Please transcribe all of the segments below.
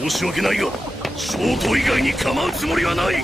申し訳ないがショート以外に構うつもりはない。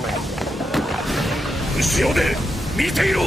後ろで見ていろ。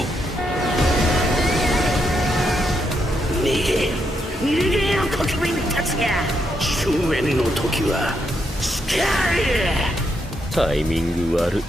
逃げ逃げよ国民たちが。終焉の時は近い。タイミング悪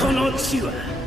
この地は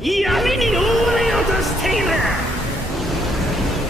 闇に覆われようとしている。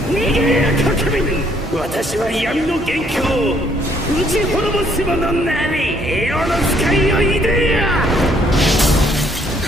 逃げよ国民私は闇の元凶。を打ち滅ぼす者なりエオの使いをいでよ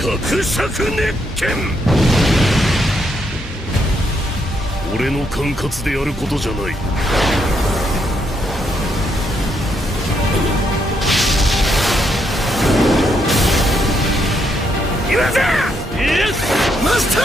格尺熱剣。俺の管轄でやることじゃない。マスター。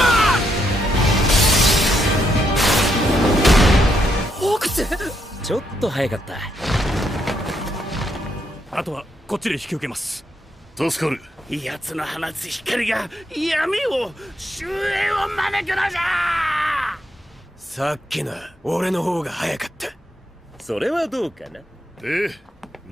ホークスちょっと早かったあとはこっちで引き受けます。助かる。奴の放つ光が闇を終焉を招くのじゃ。さっきの俺の方が早かった。それはどうかな？で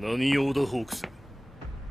何用だホークス？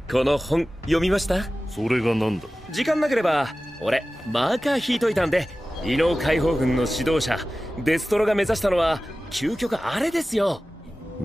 この本読みました？それが何だ？時間なければ俺マーカー引いといたんで異能解放軍の指導者デストロが目指したのは究極あれですよ。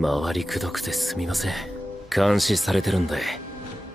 回りくどくてすみません。監視されてるんで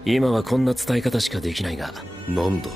今はこんな伝え方しかできないが。なんだ？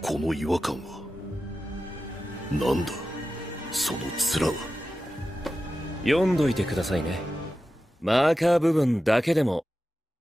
この違和感は？なんだ？その面は？読んどいてくださいね。マーカー部分だけでも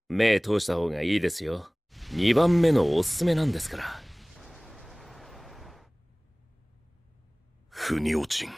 目通した方がいいですよ。2番目のおすすめなんですから腑に落ちん。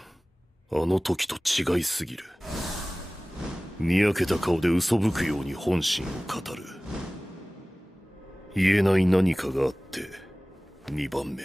あの時と違いすぎる。にやけた顔で嘘吹くように本心を語る。言えない何かがあって2番目。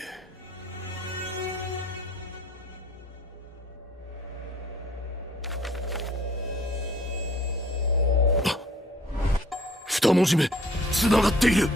二文字目。つながっている。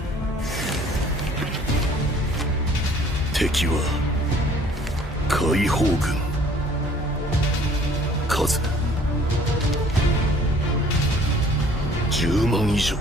敵は解放軍。数。10万以上。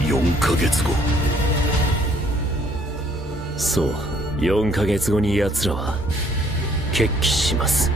4ヶ月後。そう。4ヶ月後に奴らは決起します。